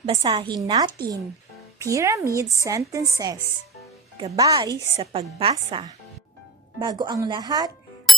Basahin natin Pyramid Sentences. Gabay sa pagbasa. Bago ang lahat,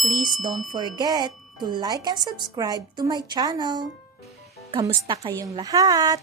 please don't forget to like and subscribe to my channel. Kamusta kayong lahat?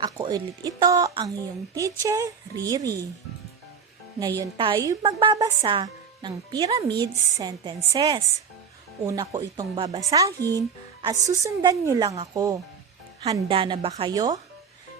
Ako ulit ito, ang iyong teacher, Riri. Ngayon tayo magbabasa ng pyramid sentences. Una ko itong babasahin at susundan niyo lang ako. Handa na ba kayo?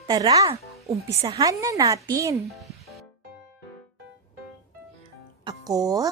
Tara, umpisahan na natin. Ako,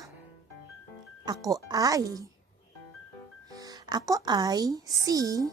ako ay, ako ay si,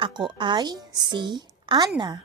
ako ay si Ana.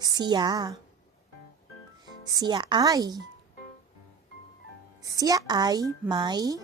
Siya, siya ay, siya ay may,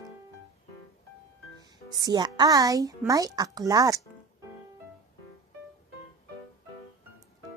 siya ay may aklat.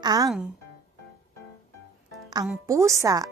Ang, ang pusa,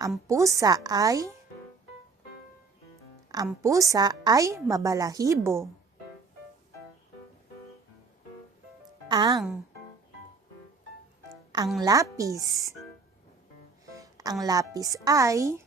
ang pusa ay, ang pusa ay mabalahibo. Ang, ang lapis, ang lapis ay,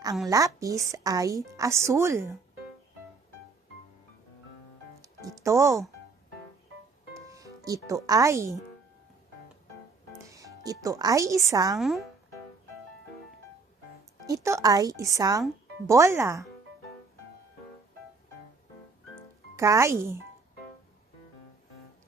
ang lapis ay asul. Ito, ito ay, ito ay isang, ito ay isang bola. Kay,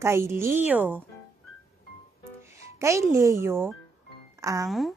kay Leo. Kay Leo ang,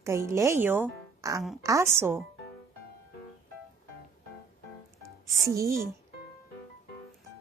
kay Leo ang aso. Si,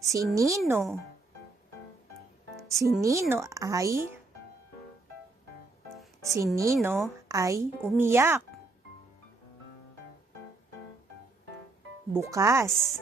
si Nino. Si Nino ay, si Nino ay umiyak. Bukas.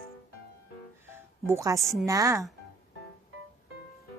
Bukas na.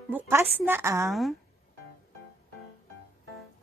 Bukas na ang,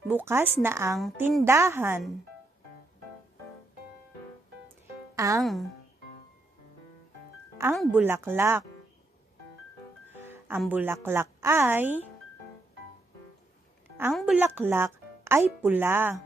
bukas na ang tindahan. Ang, ang bulaklak. Ang bulaklak ay, ang bulaklak ay pula.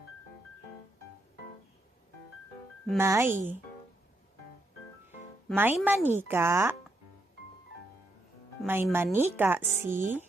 May, may manika, may manika si,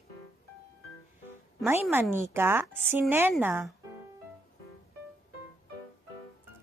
may manika si Nena.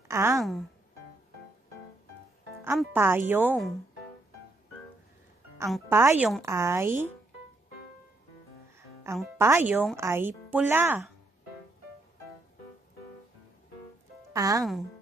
Ang, ang payong. Ang payong ay, ang payong ay pula. Ang,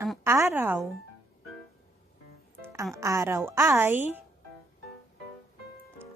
ang araw. Ang araw ay,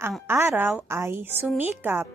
ang araw ay sumikap.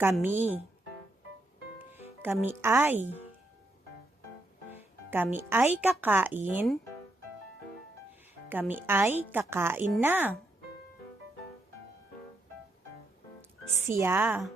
Kami. Kami ay. Kami ay kakain. Kami ay kakain na. Siya.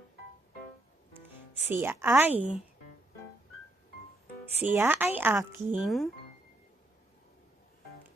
Siya ay. Siya ay aking.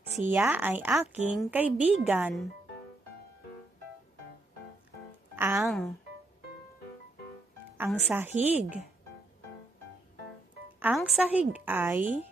Siya ay aking kaibigan. Ang. Ang sahig. Ang sahig ay.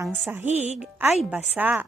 Ang sahig ay basa.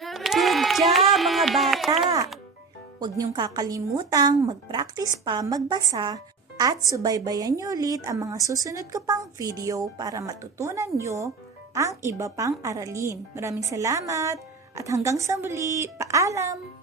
Good job mga bata! Huwag niyong kakalimutang mag-practice pa magbasa at subaybayan niyo ulit ang mga susunod ko pang video para matutunan niyo ang iba pang aralin. Maraming salamat at hanggang sa muli, paalam!